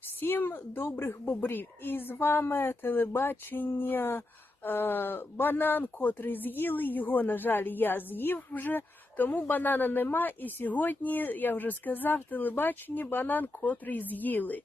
Всім добрих бобрів! І з вами телебачення е, банан, котрий з'їли. Його, на жаль, я з'їв вже, тому банана нема. І сьогодні, я вже сказав, телебачення банан, котрий з'їли.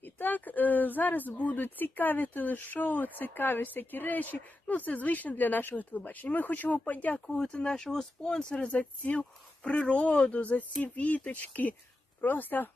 І так, е, зараз будуть цікаві телешоу, цікаві всякі речі. Ну, це звично для нашого телебачення. Ми хочемо подякувати нашого спонсора за цю природу, за ці віточки. Просто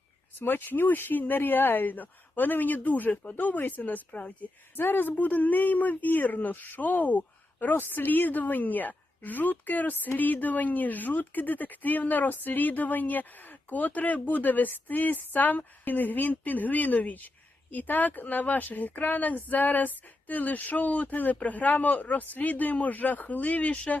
смачнющі нереально. Вони мені дуже подобаються насправді. Зараз буде неймовірно шоу, розслідування, жутке розслідування, жутке детективне розслідування, котре буде вести сам Пінгвін Пінгвінович. І так, на ваших екранах зараз телешоу, телепрограма розслідуємо жахливіше,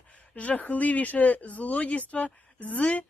жахливіше злодійство з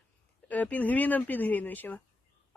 е, Пінгвіном Пінгвіновичем.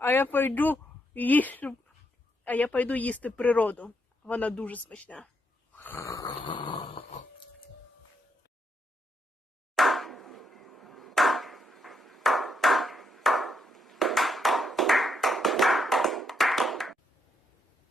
А я пойду їсти. А я пойду їсти природу. Вона дуже смачна.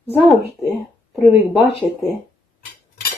Завжди привик бачити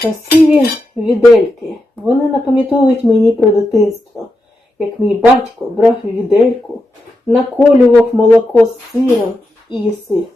красиві відельки. Вони напам'ятовують мені про дитинство, як мій батько брав відельку, наколював молоко з сиром і їсив.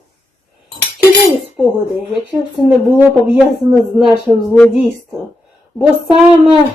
Чудові спогади, якщо це не було пов'язано з нашим злодійством, бо саме,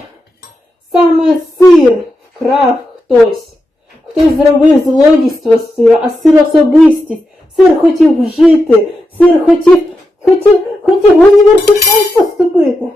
саме сир вкрав хтось. Хтось зробив злодійство з сира, а сир особистість. Сир хотів жити, сир хотів, хотів, хотів в університет поступити.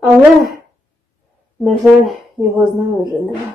Але, на жаль, його з нами вже нема.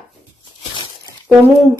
Тому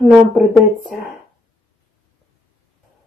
нам придеться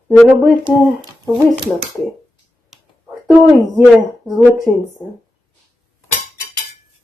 зробити висновки, хто є злочинцем.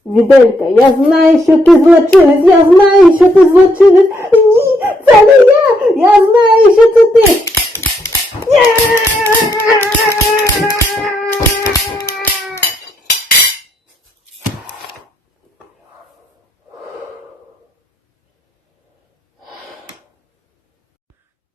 Віделька, я знаю, що ти злочинець, я знаю, що ти злочинець. Ні, це не я. Я знаю, що це ти.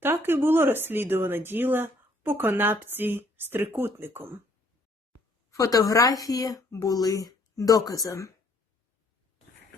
Так і було розслідувано діло по канапці з трикутником. Фотографії були доказом.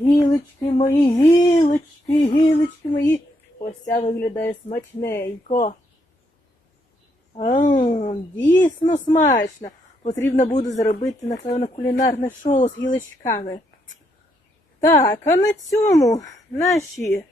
Гілочки мої, гілочки, гілочки мої. Ось ця виглядає смачненько. А, дійсно смачно. Потрібно буде зробити, напевно, кулінарне шоу з гілочками. Так, а на цьому наші,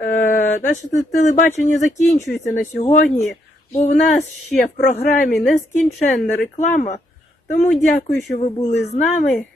е, наше телебачення закінчується на сьогодні, бо в нас ще в програмі нескінченна реклама. Тому дякую, що ви були з нами.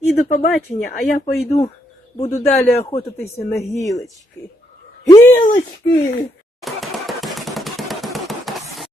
І до побачення, а я пойду, буду далі охотитися на гілочки. Гілочки!